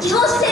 基本姿勢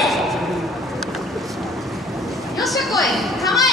よっしゃ来い構え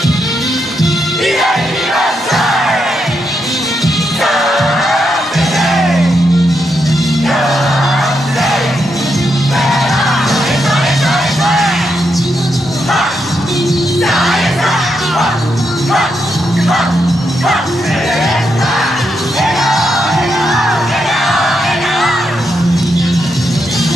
「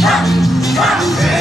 Ha! Ha!